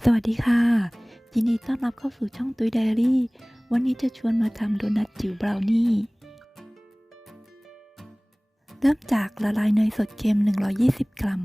สวัสดีค่ะ ยินดีต้อนรับเข้าสู่ช่องตุ้ยไดอารี่ วันนี้จะชวนมาทำโดนัทจิ๋วบราวนี่ เริ่มจากละลายเนยสดเค็ม 120 กรัม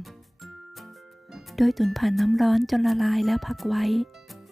โดยตุ๋นผ่านน้ำร้อนจนละลายแล้วพักไว้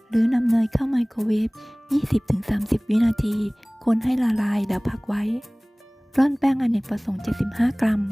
หรือนำเนยเข้าไมโครเวฟ 20-30 วินาที คนให้ละลายแล้วพักไว้ ร่อนแป้งอเนกประสงค์ 75 กรัม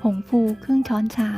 ผงฟูครึ่งช้อนชา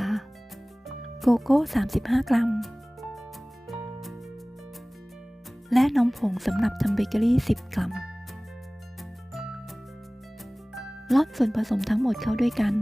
โกโก้ 35 กรัม และนมผงสำหรับทำเบเกอรี่ 10 กรัมร่อนส่วนผสมทั้งหมดเข้าด้วยกัน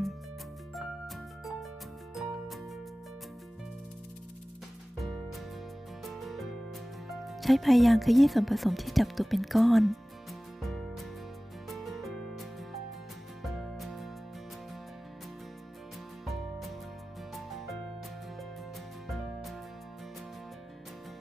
ใช้พายางขยี้ส่วนผสมที่จับตัวเป็นก้อน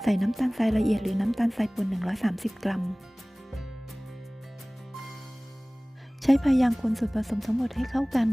ใส่น้ำตาลทรายละเอียดหรือน้ำตาลทรายป่น 130 กรัม ใช้พายางคนส่วนผสมทั้งหมดให้เข้ากัน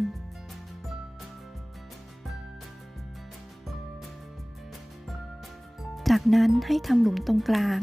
จากนั้นให้ทำหลุมตรงกลาง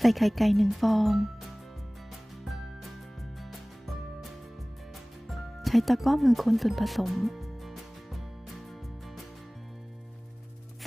ใส่ไข่ไก่หนึ่งฟอง ใช้ตะกร้อมือคนส่วนผสม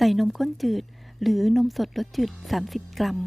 ใส่นมข้นจืด หรือนมสดรสจืด 30 กรัม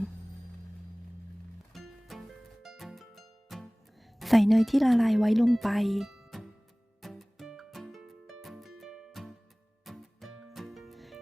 ใส่เนยที่ละลายไว้ลงไป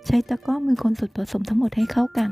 ใช้ตะกร้อมือคนส่วนผสมทั้งหมดให้เข้ากัน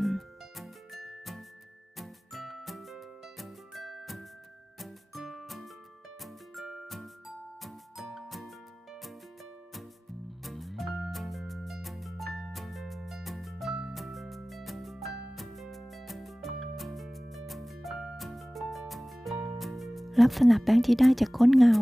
ลักษณะแป้งที่ได้จากข้นเงา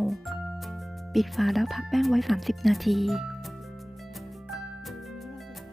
ปิดฝาแล้วพักแป้งไว้ 30 นาที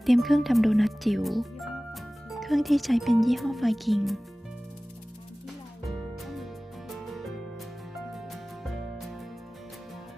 เตรียมเครื่องทำโดนัทจิ๋ว เครื่องที่ใช้เป็นยี่ห้อไฟคิง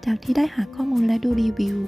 จากที่ได้หาข้อมูลและดูรีวิว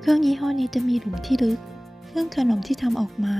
เครื่องยี่ห้อนี้จะมีหลุมที่ลึก เครื่องขนมที่ทำออกมา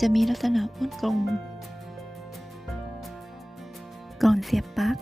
จะมีลักษณะอ้วนกลม ก่อนเสียบปลั๊ก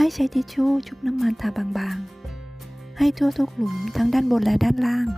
ให้ใช้ทิชชู่ชุบน้ำมันทาบางๆ ให้ทั่วทุกหลุมทั้งด้านบนและด้านล่าง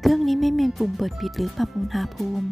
เครื่องนี้ไม่มีปุ่มเปิดปิดหรือปรับอุณหภูมิ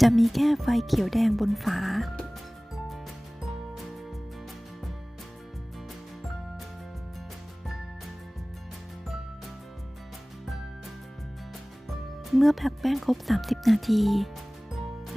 จะมีแค่ไฟเขียวแดงบนฝา เมื่อพักแป้งครบ 30 นาที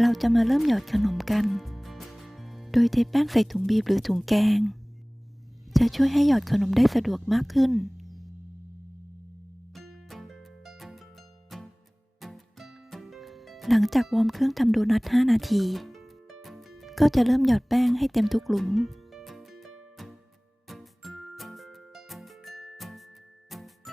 เราจะมาเริ่มหยอดขนมกัน โดยเทแป้งใส่ถุงบีบหรือถุงแกง จะช่วยให้หยอดขนมได้สะดวกมากขึ้น หลังจากวอร์มเครื่องทำโดนัท 5 นาที ก็จะเริ่มหยอดแป้งให้เต็มทุกหลุม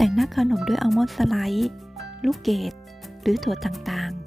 แต่งหน้าขนมด้วยอัลมอนด์สไลด์ลูกเกดหรือถั่วต่างๆ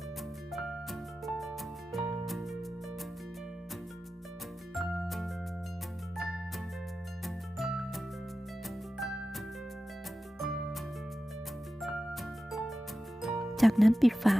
จากนั้นปิดฝา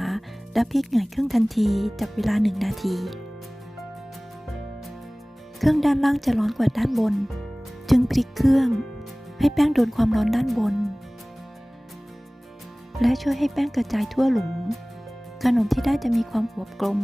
และพลิกหงายเครื่องทันทีจับเวลา 1 นาที เครื่องด้านล่างจะร้อนกว่าด้านบน จึงพลิกเครื่องให้แป้งโดนความร้อนด้านบน และช่วยให้แป้งกระจายทั่วหลุม ขนมที่ได้จะมีความอวบกลม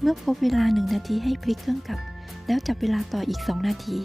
เมื่อครบเวลา 1 นาทีให้พลิกเครื่องกลับ แล้วจับเวลาต่ออีก 2 นาที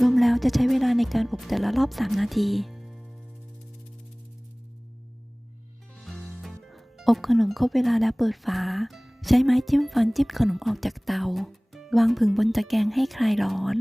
รวมแล้วจะใช้เวลาในการอบแต่ละรอบ 3 นาที อบขนมครบเวลาแล้วเปิดฝา ใช้ไม้จิ้มฟันจิ้มขนมออกจากเตา วางผึ่งบนตะแกรงให้คลายร้อน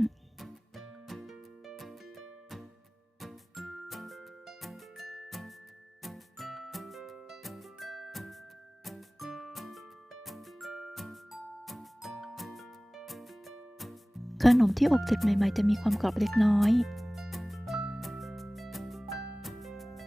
ขนมที่อบเสร็จใหม่ ๆ จะมีความกรอบเล็กน้อย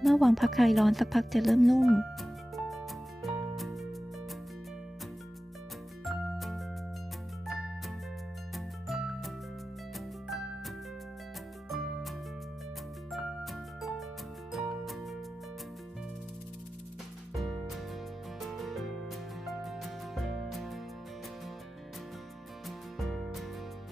เมื่อวางพักคลายร้อนสักพักจะเริ่มนุ่ม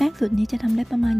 ป้งสูตรนี้จะทำได้ประมาณ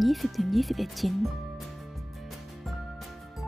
20-21 ชิ้น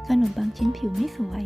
ขนมบางชิ้นผิวไม่สวย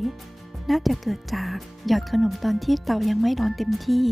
น่าจะเกิดจากหยอดขนมตอนที่เตายังไม่ร้อนเต็มที่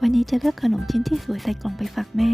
วันนี้จะเลือกขนมชิ้นที่สวยใส่กล่องไปฝากแม่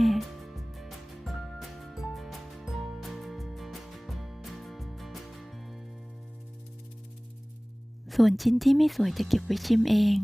ส่วนชิ้นที่ไม่สวยจะเก็บไว้ชิมเอง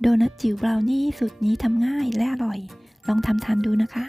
โดนัทจิ๋วบราวนี่สูตรนี้ทำง่ายและอร่อย ลองทำทานดูนะคะ